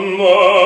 Mamma